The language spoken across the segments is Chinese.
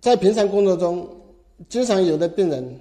在平常工作中，经常有的病人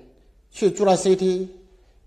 去做了 CT，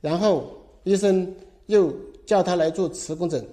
然后医生又叫他来做磁共振，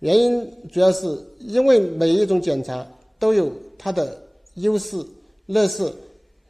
原因主要是因为每一种检查都有它的优势劣势，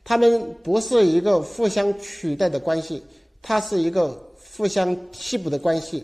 它们不是一个互相取代的关系，它是一个互相替补的关系。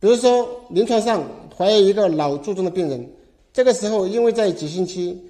比如说，临床上怀疑一个脑卒中的病人，这个时候因为在急性期，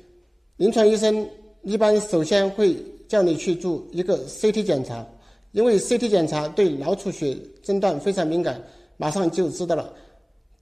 临床医生。一般首先会叫你去做一个 CT 检查，因为 CT 检查对脑出血诊断非常敏感，马上就知道了。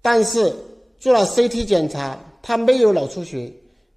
但是做了 CT 检查，他没有脑出血，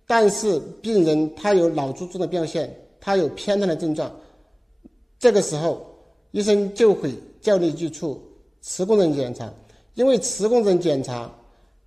但是病人他有脑卒中的表现，他有偏瘫的症状，这个时候医生就会叫你去做磁共振检查，因为磁共振检查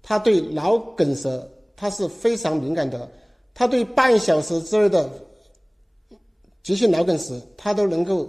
它对脑梗塞它是非常敏感的。他对半小时之内的急性脑梗死，他都能够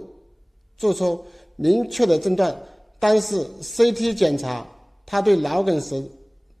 做出明确的诊断。但是 CT 检查，他对脑梗死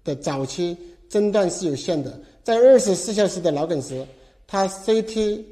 的早期诊断是有限的。在二十四小时的脑梗死，他 CT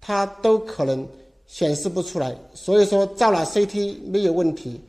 他都可能显示不出来。所以说，照了 CT 没有问题，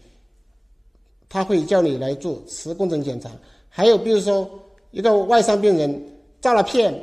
他会叫你来做磁共振检查。还有，比如说一个外伤病人照了片。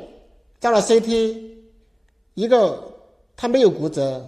照了 CT，一个他没有骨折，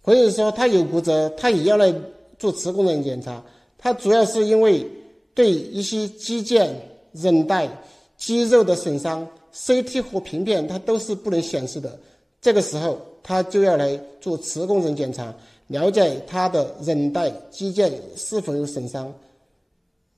或者说他有骨折，他也要来做磁共振检查。他主要是因为对一些肌腱、韧带、肌肉的损伤，CT 和平片它都是不能显示的。这个时候他就要来做磁共振检查，了解他的韧带、肌腱是否有损伤。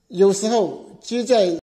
有时候肌腱